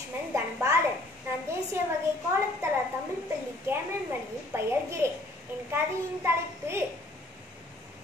லக்ஷ்மண் தன்பாலன் நான் தேசிய வகை கோலத்தல தமிழ் பள்ளி கேமரன் வழியில் பயில்கிறேன். என் கதையின் தலைப்பு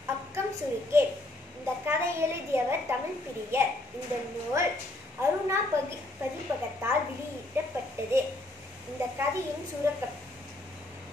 அக்கம் சுருக்கே இந்த கதை எழுதியவர் தமிழ் பிரியர். இந்த நூல் அருணா பகி பதிப்பகத்தால் வெளியிடப்பட்டது. இந்த கதையின் சுருக்கம்.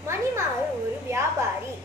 மணிமாறு ஒரு வியாபாரி.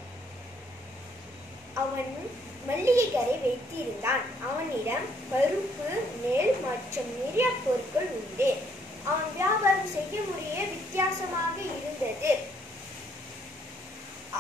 அவன் மல்லிகை கடை வைத்திருந்தான். அவனிடம் பருப்பு நெல் மற்றும் நிறைய பொருட்கள் உண்டு. முறைய வித்தியாசமாக இருந்தது.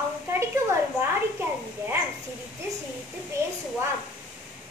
அவன் கடைக்கு வரும் வாடிக்கையாளரிடம் சிரித்து சிரித்து பேசுவான்.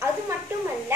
அது மட்டுமல்ல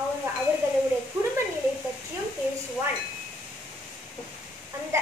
அவன் அவர்களுடைய குடும்ப நிலை பற்றியும் பேசுவான். அந்த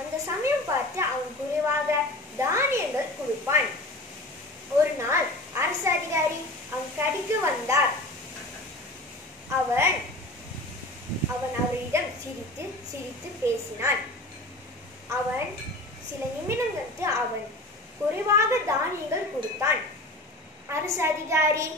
அந்த சமயம் பார்த்து அவன் குறைவாக தானியங்கள் கொடுப்பான். ஒரு நாள் அரசு அதிகாரி அவன் கடைக்கு வந்தார். அவன் அவன் அவரிடம் சிரித்து சிரித்து பேசினான் அவன் சில நிமிடங்களுக்கு அவன் குறைவாக தானியங்கள் கொடுத்தான். அரசு அதிகாரி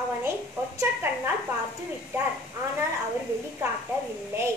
அவனை ஒற்றக்கண்ணால் பார்த்து விட்டார். ஆனால் அவர் வெளிக்காட்டவில்லை.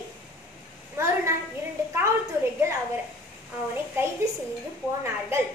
மறுநாள் இரண்டு காவல்துறைகள் அவர் அவனை கைது செய்து போனார்கள்.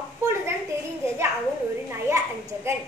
அப்பொழுதுதான் தெரிந்தது அவன் ஒரு நய அஞ்சகன்.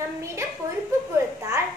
நம்மிடம் பொறுப்பு கொடுத்தால்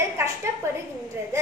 விவசாயிகள் கஷ்டப்படுகின்றது.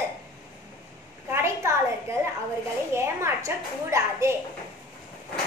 கடைக்காரர்கள் அவர்களை ஏமாற்றக்கூடாது.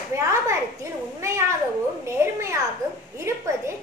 வியாபாரத்தில் உண்மையாகவும் நேர்மையாகவும் இருப்பது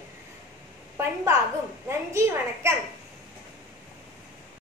பண்பாகும். நன்றி வணக்கம்.